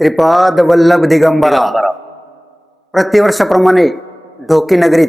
श्रीपाद वल्लभ दिगंबरा. प्रतिवर्षाप्रमाणे ढोकी नगरीत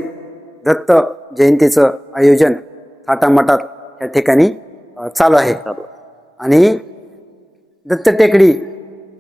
दत्त जयंतीचं आयोजन थाटामाटात या ठिकाणी चालू आहे. आणि दत्त टेकडी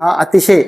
हा अतिशय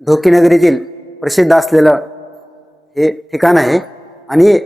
ढोकी नगरीतील प्रसिद्ध असलेलं हे ठिकाण आहे. आणि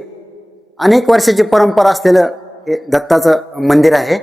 अनेक वर्षाची परंपरा असलेलं हे दत्ताचं मंदिर आहे.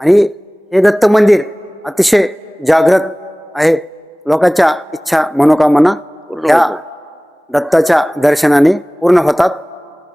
आणि हे दत्त मंदिर अतिशय जागृत आहे. लोकांच्या इच्छा मनोकामना या दत्ताच्या दर्शनाने पूर्ण होतात.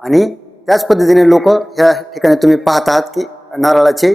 आणि त्याच पद्धतीने लोक ह्या ठिकाणी तुम्ही पाहत आहात की नारळाची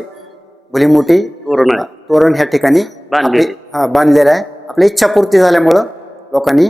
भली मोठी तोरण. तोरण ह्या ठिकाणी बांधलेले. हा आहे. आपली इच्छा पूर्ती झाल्यामुळं लोकांनी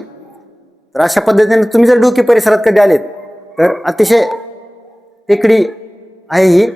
तर अशा पद्धतीने तुम्ही जर डोकी परिसरात कधी आलेत तर अतिशय टेकडी आहे ही.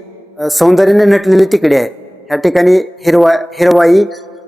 सौंदर्याने नटलेली टेकडी आहे. ह्या ठिकाणी हिरवा हिरवाई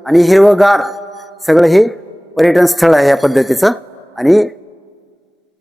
आणि हिरवगार सगळं हे पर्यटन स्थळ आहे या पद्धतीचं. आणि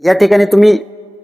या ठिकाणी तुम्ही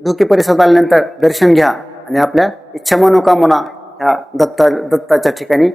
धोके परिसरात आल्यानंतर दर्शन घ्या आणि आपल्या इच्छा मनोकामना ह्या दत्ता दत्ताच्या ठिकाणी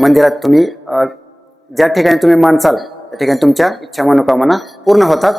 मंदिरात तुम्ही ज्या ठिकाणी तुम्ही मानसाल त्या ठिकाणी तुमच्या इच्छा मनोकामना पूर्ण होतात.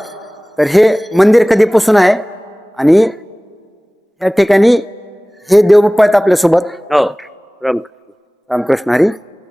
तर हे मंदिर कधीपासून आहे आणि या ठिकाणी हे देवबाप्पा आहेत आपल्यासोबत. हो रामकृष्ण. रामकृष्ण हरी.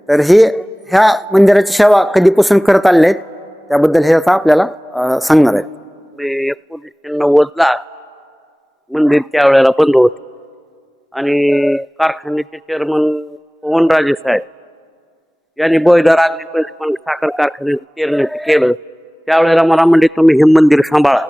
तर हे ह्या मंदिराची सेवा कधीपासून करत आले आहेत त्याबद्दल हे आता आपल्याला सांगणार आहेत. मी एकोणीसशे नव्वदला मंदिर त्यावेळेला बंद होते. आणि कारखान्याचे चेअरमन पवनराजे साहेब यांनी बॉयलर अग्नी पण साखर कारखान्याचं पेरण्याचं केलं. त्यावेळेला मला म्हणजे तुम्ही हे मंदिर सांभाळा.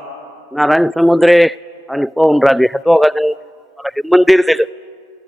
नारायण समुद्रे आणि पवनराजे ह्या दोघांनी मला हे मंदिर दिलं.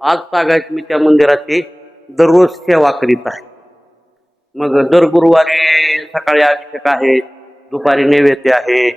आज तागायत मी त्या मंदिराची दररोज सेवा करीत आहे. मग दर गुरुवारी सकाळी अभिषेक आहे दुपारी नैवेद्य आहे.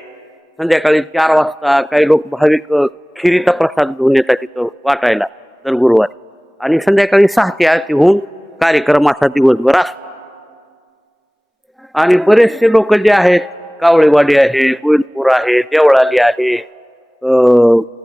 संध्याकाळी चार वाजता काही लोक भाविक खिरीचा प्रसाद घेऊन येतात तिथं वाटायला दर गुरुवारी. आणि संध्याकाळी सहाची आरती होऊन कार्यक्रम असा दिवसभर असतो. आणि बरेचसे लोक जे आहेत कावळेवाडी आहे गोविंदपूर आहे देवळाली आहे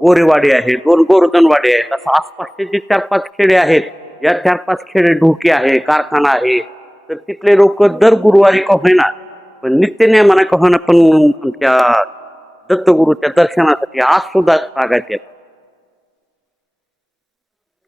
गोरेवाडी आहे दोन गोरधनवाडी आहेत. असं आसपासचे जे चार पाच खेडे आहेत या चार पाच खेडे ढोके आहे कारखाना आहे तर तिथले लोक दर गुरुवारी का होईना पण नित्य नियमाने का होईना पण आमच्या दत्तगुरूच्या दर्शनासाठी आज सुद्धा तागात येतात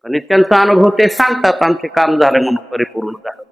आणि त्यांचा अनुभव ते सांगतात आमचे काम झाले म्हणून परिपूर्ण झालं.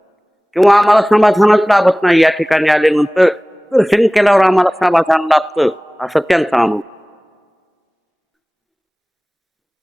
किंवा आम्हाला समाधानच लाभत नाही या ठिकाणी आल्यानंतर दर्शन केल्यावर आम्हाला समाधान लाभतं असं त्यांचा अनुभव.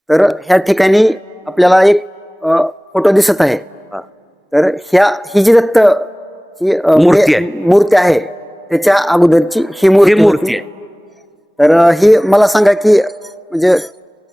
तर ह्या ठिकाणी आपल्याला एक फोटो दिसत आहे. तर ह्या ही जी दत्त ही मूर्ती म्हणजे आहे. मूर्ती आहे त्याच्या अगोदरची ही मूर्ती मूर्ती. आहे. तर ही मला सांगा की म्हणजे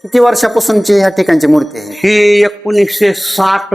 किती वर्षापासूनची ह्या ठिकाणची मूर्ती आहे? ही एकोणीसशे साठ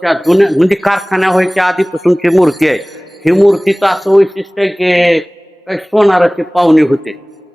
च्या जुन्या म्हणजे कारखान्या व्हायच्या आधीपासूनची मूर्ती आहे. ही मूर्तीचं असं वैशिष्ट्य आहे की काही सोनाराचे पाहुणे होते.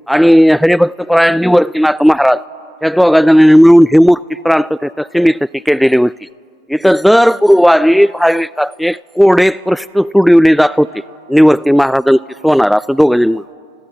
आणि हरिभक्तपरायण निवर्तीनाथ महाराज ह्या दोघा जणांनी मिळून ही मूर्ती प्रांततेच्या समितीची केलेली होती. इथं दर गुरुवारी भाविकाचे कोडे प्रश्न सोडविले जात होते. निवर्ती महाराजांची सोनार असं दोघं जण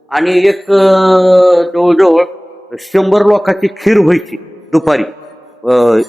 आणि एक जवळजवळ शंभर लोकांची खीर व्हायची दुपारी.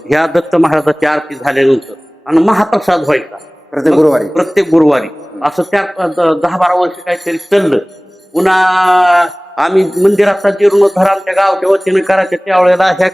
ह्या दत्त महाराजाची आरती झाल्यानंतर. आणि महाप्रसाद व्हायचा. प्रत्येक गुरुवारी. प्रत्येक गुरुवारी. असं त्या दहा बारा वर्ष काहीतरी चाललं. पुन्हा आम्ही मंदिराचा जीर्णोद्धार आमच्या गावच्या वतीने करायच्या त्यावेळेला ह्या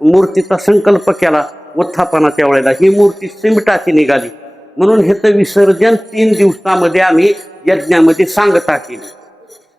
मूर्तीचा संकल्प केला उत्थापना त्यावेळेला. ही मूर्ती सिमटाची निघाली. म्हणून ह्याचं विसर्जन तीन दिवसामध्ये आम्ही यज्ञामध्ये सांगता केली.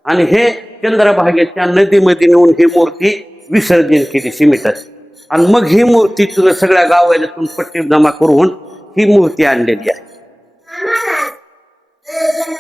आणि हे चंद्रभागेच्या नदीमध्ये नेऊन ही मूर्ती विसर्जन केली सिमेंटाची आणि मग ही मूर्ती तुझं सगळ्या गावातून पट्टी जमा करून ही मूर्ती आणलेली आहे.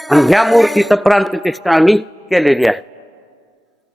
आणि ह्या मूर्तीचं प्रांतप्रतिष्ठा आम्ही केलेली आहे.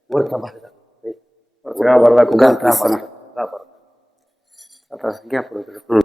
वरचा भाग दाखव. गाभारा दाखव, गाभारा. गाभारा. आता घ्या पुढे पुढे.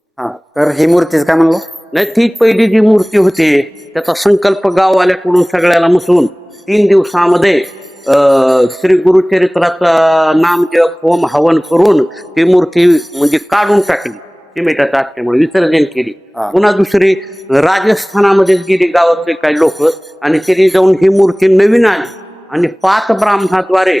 हा तर ही मूर्तीच काय म्हणलो नाही ती पहिली जी मूर्ती होती त्याचा संकल्प गाववाल्याकडून सगळ्याला मिसळून तीन दिवसामध्ये अं, श्री गुरुचरित्राचा नाम जप होम हवन करून ती मूर्ती म्हणजे काढून टाकली सिमेंटाच्या असल्यामुळे विसर्जन केली हा. पुन्हा दुसरी राजस्थानामध्ये गेली गावातले काही लोक आणि त्यांनी जाऊन ही मूर्ती नवीन आली आणि पाच ब्राह्मणाद्वारे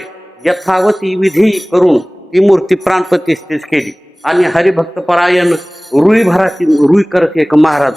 यथावती विधी करून ती मूर्ती प्राणप्रतिष्ठित केली. आणि हरिभक्त परायण रुई भराची रुई करत एक महाराज.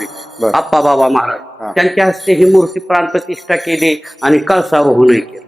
आप्पा बाबा. महाराज. त्यांच्या हस्ते ही मूर्ती प्राणप्रतिष्ठा केली आणि कळसारोहणही केलं.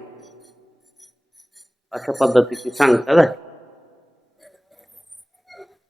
अशा पद्धतीची सांगता झाली.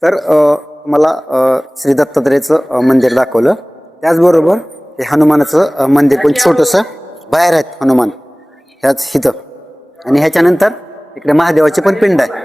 तर अ, मला अ, श्री दत्तात्रेयचं मंदिर दाखवलं. त्याचबरोबर हे हनुमानाचं मंदिर पण छोटंसं. बाहेर आहेत हनुमान. ह्याच इथं. आणि ह्याच्यानंतर इकडे महादेवाची पण पिंड आहे.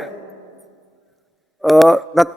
दत्त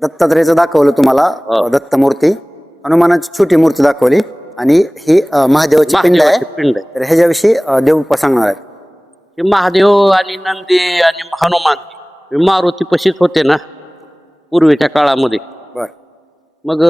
दत्तात्रेयचं दाखवलं तुम्हाला दत्तमूर्ती. हनुमानाची छोटी मूर्ती दाखवली. आणि ही महादेवाची पिंड आहे. पिंड आहे. तर ह्याच्याविषयी देवप्पा सांगणार आहेत हे महादेव आणि नंदी आणि हनुमान मारुती पशीच होते ना पूर्वीच्या काळामध्ये. बर. मग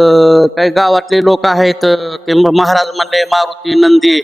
काही गावातले लोक आहेत ते महाराज म्हणले मारुती नंदी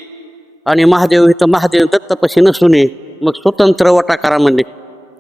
आणि महादेव इथं महादेव दत्तपशी नसून मग स्वतंत्र वटा करा म्हणले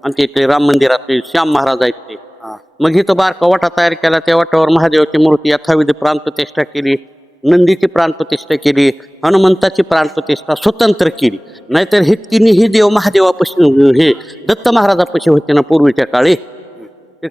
आमच्या इथे राम मंदिरातले श्याम महाराज आहेत ते. हां. मग इथं बारका वाटा तयार केला त्या वाटावर महादेवाची मूर्ती यथाविधी प्राणप्रतिष्ठा केली नंदीची प्राणप्रतिष्ठा केली हनुमंताची प्राणप्रतिष्ठा स्वतंत्र केली. नाहीतर हे तिन्ही देव महादेवापाशी हे दत्त महाराजापाशी होते ना पूर्वीच्या काळी.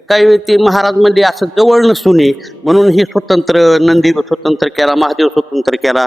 काही वेळी ते महाराज म्हणजे असं जवळ नसून म्हणून ही स्वतंत्र नंदी स्वतंत्र केला महादेव स्वतंत्र केला.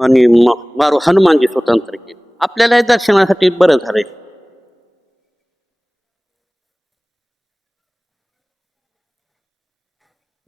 आणि मारू हनुमानजी स्वतंत्र केले. आपल्याला दर्शनासाठी बरं झालंय.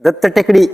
दत्त टेकडी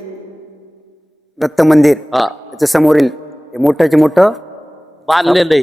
दत्त मंदिर हा. त्याच्या समोरील हे मोठ्याचे मोठं बांधलेलं आहे.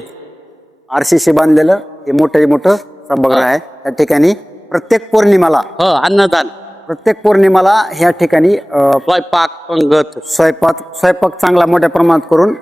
आरसीसी बांधलेलं हे मोठं मोठं सभागृह आहे. त्या ठिकाणी प्रत्येक पौर्णिमाला हो अन्नदान. प्रत्येक पौर्णिमाला ह्या ठिकाणी अ, स्वयंपाक पंगत. स्वयंपाक स्वयंपाक चांगला मोठ्या प्रमाणात करून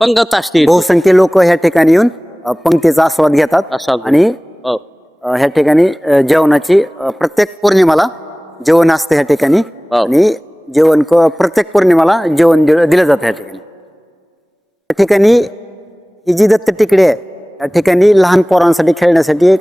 पंगत असते बहुसंख्य लोक ह्या ठिकाणी येऊन अ, पंक्तीचा आस्वाद घेतात आस्वाद. आणि हो अ, ह्या ठिकाणी अ, जेवणाची अ, प्रत्येक पौर्णिमाला जेवण असतं ह्या ठिकाणी हो. आणि जेवण क- प्रत्येक पौर्णिमाला जेवण दिलं दिलं जातं ह्या ठिकाणी या ठिकाणी ही जी दत्त टिकडी आहे या ठिकाणी लहान पोरांसाठी खेळण्यासाठी एक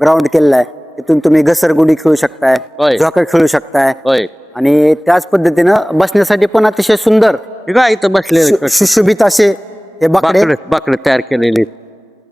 ग्राउंड केलेलं आहे तिथून तुम्ही घसरगुडी खेळू शकताय होय. झोका खेळू शकताय होय आणि त्याच पद्धतीनं बसण्यासाठी पण अतिशय सुंदर हे काय इथं बसलेले सु- सुशोभित असे हे बाकडे बाकडे बाकडे तयार केलेले आहेत.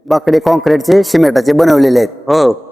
बाकडे कॉन्क्रीटचे सिमेंटाचे बनवलेले आहेत. हो.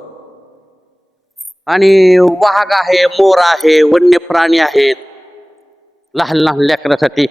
आणि वाघ आहे मोर आहे वन्य प्राणी आहेत. लहान लहान लेकरासाठी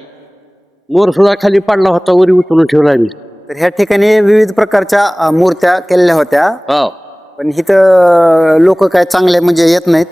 मोर सुद्धा खाली पडला होता वरी उचलून ठेवला मी. तर ह्या ठिकाणी विविध प्रकारच्या अ, मूर्त्या केलेल्या होत्या. हो. पण इथं लोक काय चांगले म्हणजे येत नाहीत.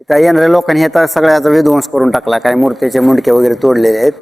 इथं येणाऱ्या लोकांनी ह्याचा सगळ्याचा विध्वंस करून टाकला. काय मूर्तीचे मुंडके वगैरे तोडलेले आहेत.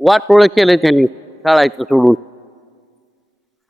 वाटोळ केलं त्यांनी. शाळायचं सोडून.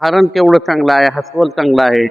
हरण तेवढं चांगलं आहे हसवल चांगलं आहे.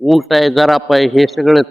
उंट आहे जराप आहे हे सगळं.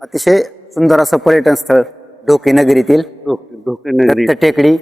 अतिशय सुंदर असं पर्यटन स्थळ ढोके नगरीतील. धोके नगरी. दत्त टेकडी.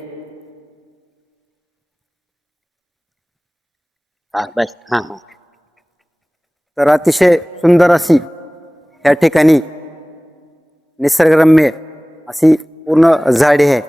हा बस हा हा. तर अतिशय सुंदर अशी ह्या ठिकाणी निसर्गरम्य अशी पूर्ण झाडे आहे.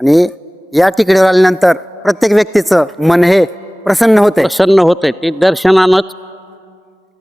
आणि या टिकडीवर आल्यानंतर प्रत्येक व्यक्तीचं मन हे प्रसन्न होते प्रसन्न होतंय. ते दर्शनानंच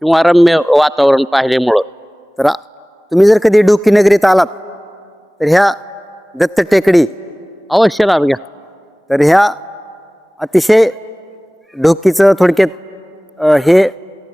किंवा रम्य वातावरण पाहिल्यामुळं. तर आ- तुम्ही जर कधी डोकी नगरीत आलात तर ह्या दत्त टेकडी अवश्य लाभ घ्या. तर ह्या अतिशय ढोकीचं थोडक्यात अ, हे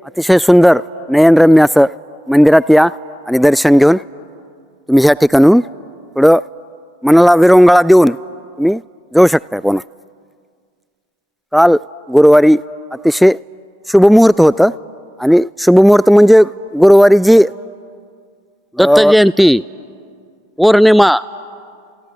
अतिशय सुंदर नयनरम्य असं मंदिरात या आणि दर्शन घेऊन तुम्ही ह्या ठिकाणून थोडं मनाला विरंगुळा देऊन तुम्ही जाऊ शकताय पुन्हा काल गुरुवारी अतिशय शुभमुहूर्त होतं. आणि शुभमुहूर्त म्हणजे गुरुवारी जी दत्त जयंती पौर्णिमा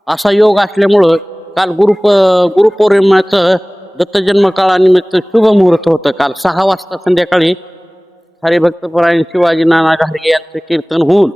असा योग असल्यामुळं काल गुरुप गुरुपौर्णिमेचं दत्त जन्म काळानिमित्त शुभ मुहूर्त होतं. काल सहा वाजता संध्याकाळी हरिभक्तपरायण शिवाजी नाना घाडगे यांचं कीर्तन होऊन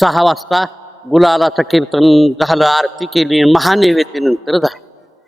सहा वाजता गुलालाचं कीर्तन झालं आरती केली महानैवेद्यानंतर झालं.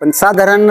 पण साधारण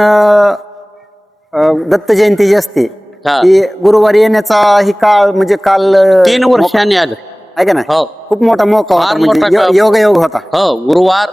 अ, दत्त जयंती जी असते हा. ती गुरुवारी येण्याचा ही काळ म्हणजे काल अ, तीन वर्षांनी आलं. आहे का नाही? हो. खूप मोठा मोका होता फार म्हणजे मोठा काळ. योग योग होता. हो गुरुवार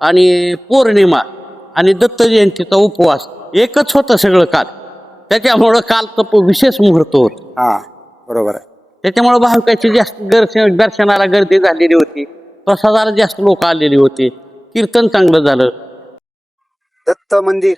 आणि पौर्णिमा आणि दत्त जयंतीचा उपवास. एकच होतं सगळं काल. त्याच्यामुळं कालचं प- विशेष मुहूर्त होत. हा बरोबर आहे. त्याच्यामुळं भाविकांची जास्त दर्शन दर्शनाला गर्दी झालेली होती. प्रसादाला जास्त लोक आलेली होती. कीर्तन चांगलं झालं. दत्त मंदिर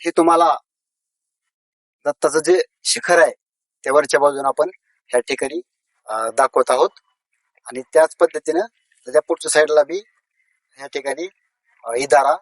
हे तुम्हाला दत्ताचं जे शिखर आहे त्या वरच्या बाजून आपण ह्या ठिकाणी दाखवत आहोत. आणि त्याच पद्धतीनं त्याच्या पुढच्या साईडला बी ह्या ठिकाणी इदारा.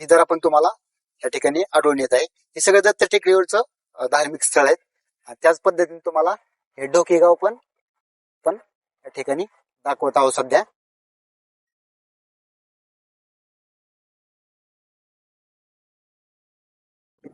इदारा पण तुम्हाला या ठिकाणी आढळून येत आहे. हे सगळं दत्त टेकडीवरचं धार्मिक स्थळ आहेत. आणि त्याच पद्धतीने तुम्हाला हे डोकेगाव पण पण या ठिकाणी दाखवत आहोत सध्या.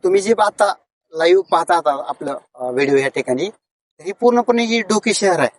तुम्ही जी आता लाईव्ह पाहता आता आपलं व्हिडिओ या ठिकाणी. तर ही पूर्णपणे ही डोकी शहर आहे.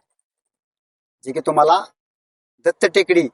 जे की तुम्हाला दत्त टेकडी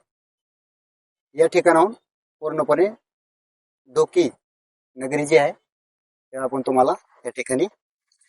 या ठिकाणाहून पूर्णपणे डोकी नगरी जी आहे ते आपण तुम्हाला या ठिकाणी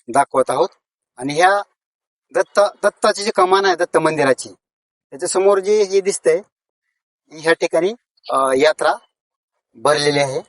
दाखवत आहोत. आणि ह्या दत्त दत्ताची जी कमान आहे दत्त मंदिराची त्याच्यासमोर जे हे दिसतंय ह्या ठिकाणी यात्रा भरलेली आहे.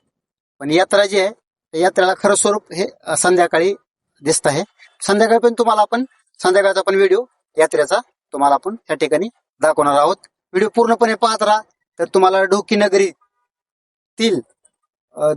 पण यात्रा जी आहे यात्रेला खरं स्वरूप हे संध्याकाळी दिसत आहे. संध्याकाळी पण तुम्हाला आपण संध्याकाळचा पण व्हिडिओ यात्रेचा तुम्हाला आपण या ठिकाणी दाखवणार आहोत. व्हिडिओ पूर्णपणे पाहत राहा. तर तुम्हाला डोकी नगरीतील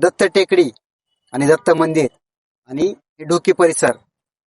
दत्त टेकडी आणि दत्त मंदिर आणि ढोकी डोकी परिसर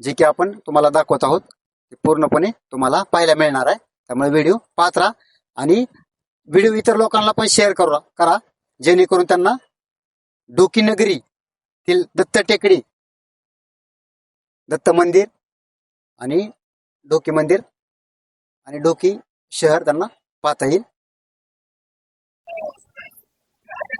जे की आपण तुम्हाला दाखवत आहोत ते पूर्णपणे तुम्हाला पाहायला मिळणार आहे. त्यामुळे व्हिडिओ पाहत राहा आणि व्हिडिओ इतर लोकांना पण शेअर करू करा. जेणेकरून त्यांना डोकी नगरी तील दत्त टेकडी. दत्त मंदिर आणि डोकी मंदिर आणि डोकी शहर त्यांना पाहता येईल.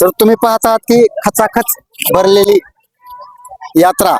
तर तुम्ही पाहता की खचाखच भरलेली यात्रा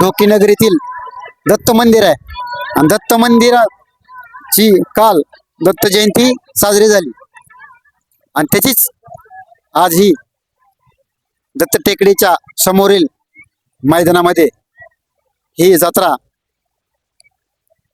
डोकी नगरीतील दत्त मंदिर आहे. आणि दत्त मंदिराची काल दत्त जयंती साजरी झाली. आणि त्याचीच आज ही दत्त टेकडीच्या समोरील मैदानामध्ये ही जत्रा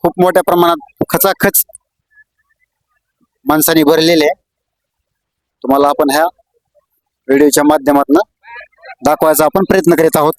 खूप मोठ्या प्रमाणात खचाखच माणसाने भरलेली आहे. तुम्हाला आपण ह्या व्हिडिओच्या माध्यमातून दाखवायचा आपण प्रयत्न करीत आहोत.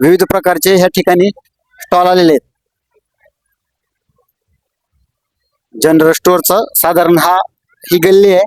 विविध प्रकारचे ह्या ठिकाणी स्टॉल आलेले आहेत. जनरल स्टोअरचा. साधारण हा ही गल्ली आहे.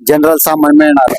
जनरल सामान मिळणार.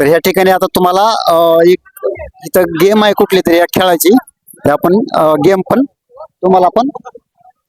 तर ह्या ठिकाणी आता तुम्हाला एक इथं गेम आहे कुठली तरी या खेळाची. आपण गेम पण तुम्हाला पण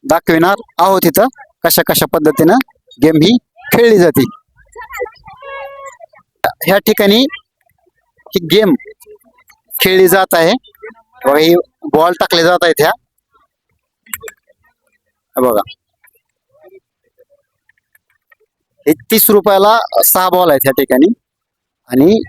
दाखविणार आहोत इथं कशा कशा पद्धतीनं गेम ही खेळली जाते. ह्या ठिकाणी ही गेम खेळली जात आहे. ही बॉल टाकले जात आहेत ह्या बघा. हे तीस रुपयाला सहा बॉल आहेत ह्या ठिकाणी. आणि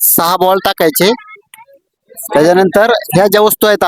सहा बॉल टाकायचे. त्याच्यानंतर ह्या ज्या वस्तू आहेत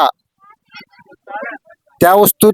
त्या वस्तू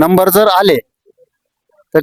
नंबर जर आले तर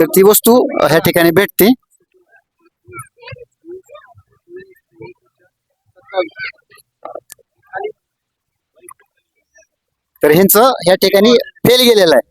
तर ती वस्तू ह्या ठिकाणी भेटते. तर ह्यांचं ह्या ठिकाणी फेल गेलेलं आहे.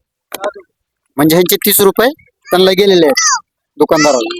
म्हणजे ह्यांचे तीस रुपये त्यांना गेलेले आहेत दुकानदाराला.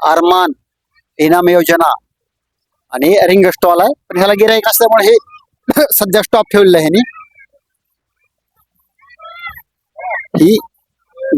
आरमान इनाम योजना आणि रिंग स्टॉल आहे. पण ह्याला गिरायक असल्यामुळे हे सध्या स्टॉप ठेवलेलं आहे ह्यांनी. ही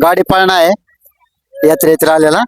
गाडी पाळणा आहे. यात्रेत आलेला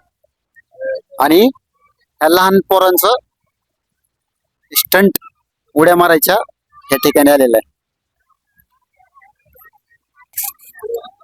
आणि ह्या लहान पोरांचं स्टंट उड्या मारायच्या या ठिकाणी आलेला आहे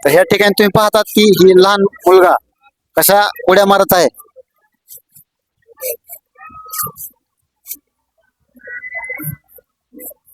तर ह्या ठिकाणी तुम्ही पाहतात की ही लहान मुलगा कशा उड्या मारत आहे.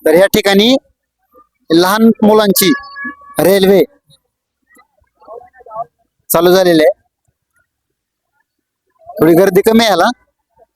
तर ह्या ठिकाणी लहान मुलांची रेल्वे चालू झालेली आहे. थोडी गर्दी कमी आहे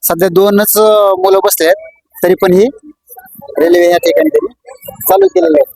सध्या दोनच मुलं बसले आहेत. तरी पण ही रेल्वे या ठिकाणी त्यांनी चालू केलेली आहे.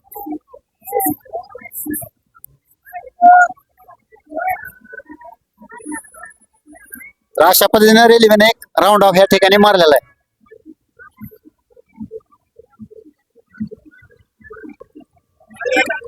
तर अशा पद्धतीने रेल्वेने एक राऊंड ऑफ या ठिकाणी मारलेला आहे.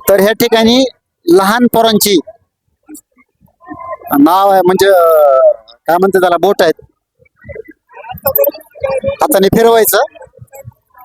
तर ह्या ठिकाणी लहान पोरांची नाव आहे म्हणजे काय म्हणते त्याला बोट आहेत. हाताने फिरवायचं.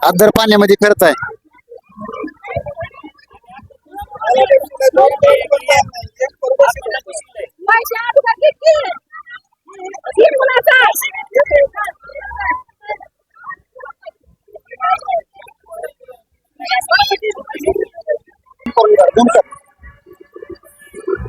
अद्दर पाण्यामध्ये फिरताय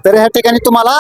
तर ह्या ठिकाणी तुम्हाला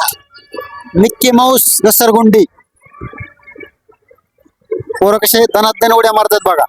मिक्की माऊस घसरगुंडी. पोरं कसे दनात दन उड्या मारतात बघा.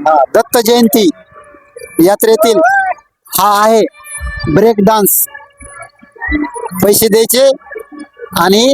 दत्त जयंती यात्रेतील हा आहे ब्रेक डान्स पैसे द्यायचे आणि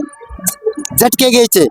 झटके घ्यायचे.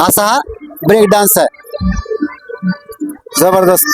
असा हा ब्रेक डान्स आहे. जबरदस्त.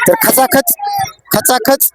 तर खचाखच खचाखच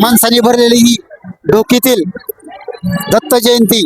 माणसाने भरलेली ही डोकीतील दत्त जयंती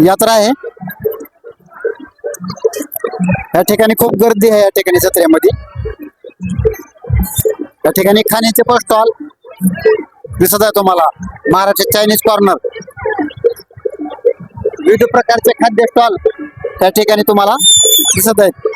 यात्रा आहे. या ठिकाणी खूप गर्दी आहे या ठिकाणी जत्रेमध्ये. या ठिकाणी खाण्याचे पण स्टॉल दिसत आहे तुम्हाला. महाराष्ट्र चायनीज कॉर्नर विविध प्रकारचे खाद्य स्टॉल त्या ठिकाणी तुम्हाला दिसत आहेत.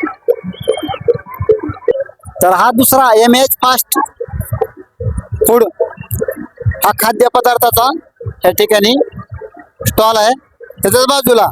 तर हा दुसरा एम एच फास्ट फूड हा खाद्यपदार्थाचा या ठिकाणी स्टॉल आहे. त्याच्याच बाजूला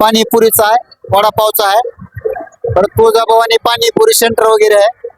पाणीपुरीचा आहे. वडापावचा आहे. परत तुळजाभवानी पाणीपुरी सेंटर वगैरे आहे.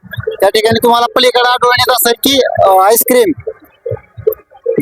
त्या ठिकाणी तुम्हाला पलीकडे आढळून येत असेल की आईस्क्रीम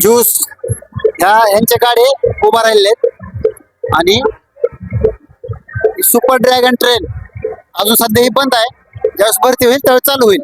ज्यूस ह्या यांचे गाडी उभा राहिलेले आहेत. आणि सुपर ड्रॅगन ट्रेन अजून सध्या ही बंद आहे. ज्यावेळेस भरती होईल त्यावेळेस चालू होईल.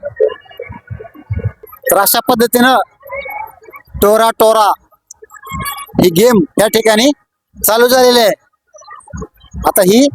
तर अशा पद्धतीनं टोरा टोरा ही गेम या ठिकाणी चालू झालेली आहे. आता ही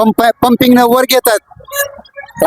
पंप पंपिंग वर घेतात.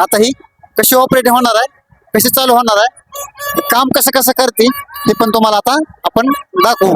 आता ही कशी ऑपरेट होणार आहे कशी चालू होणार आहे काम कसं कसं करते ते पण तुम्हाला आता आपण दाखवू.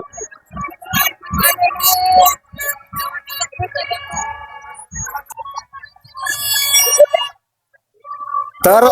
तर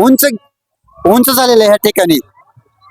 उंच उंच झालेलं ह्या ठिकाणी.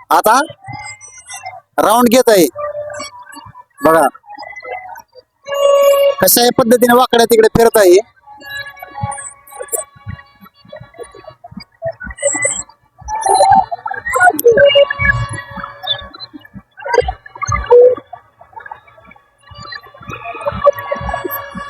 आता राऊंड घेत आहे. बघा. कशा या पद्धतीने वाकड्या तिकडे फिरत आहे.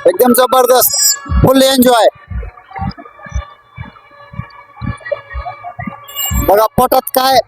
एकदम जबरदस्त. फुल एन्जॉय बघा पोटात काय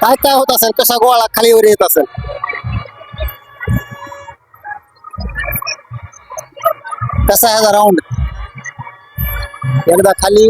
काय काय होत असेल? कसा गोळा खालीवर येत असेल? कसा आहे राऊंड एकदा खाली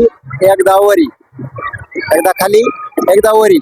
एकदा वरी. एकदा खाली एकदा वरी.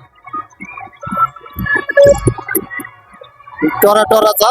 टोरा टोराचा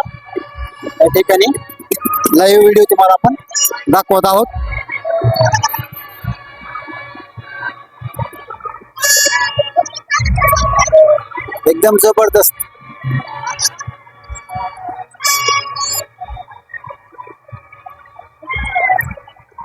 या ठिकाणी लाईव्ह व्हिडिओ तुम्हाला आपण दाखवत आहोत. एकदम जबरदस्त.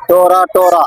टोरा टोरा.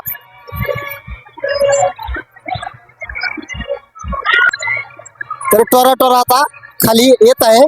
तर टोरा टोरा आता खाली येत आहे.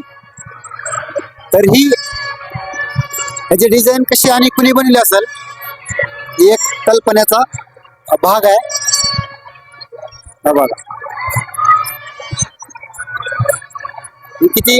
तर ही ह्याची डिझाईन कशी आणि कुणी बनली असेल ही एक कल्पनेचा भाग आहे. हा बघा. हे किती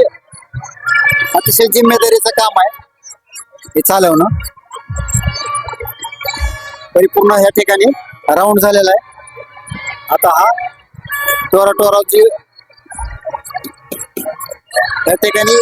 अतिशय जिम्मेदारीचं काम आहे हे चालवणं. परिपूर्ण ह्या ठिकाणी राऊंड झालेला आहे. आता हा टोरा टोराची या ठिकाणी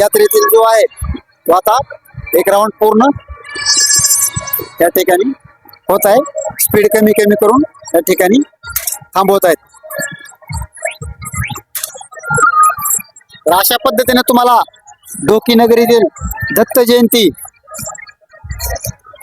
यात्रेतील जो आहे तो आता एक राऊंड पूर्ण या ठिकाणी होत आहे. स्पीड कमी कमी करून या ठिकाणी थांबवत आहेत. तर अशा पद्धतीने तुम्हाला डोकी नगरीतील दत्त जयंती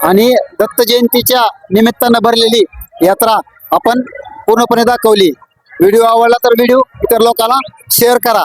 आणि दत्त जयंतीच्या निमित्तानं भरलेली यात्रा आपण पूर्णपणे दाखवली. व्हिडिओ आवडला तर व्हिडिओ इतर लोकांना शेअर करा.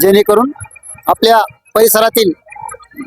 जेणेकरून आपल्या परिसरातील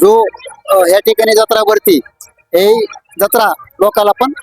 जो या ठिकाणी जत्रा भरती हे जत्रा लोकाला पण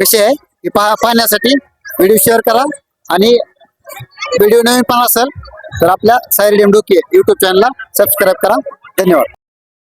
कशी आहे हे पहा पाहण्यासाठी व्हिडिओ शेअर करा. आणि व्हिडिओ नवीन पाहत असेल तर आपल्या सायरी डेमडोके यूट्यूब चॅनलला सबस्क्राईब करा. धन्यवाद.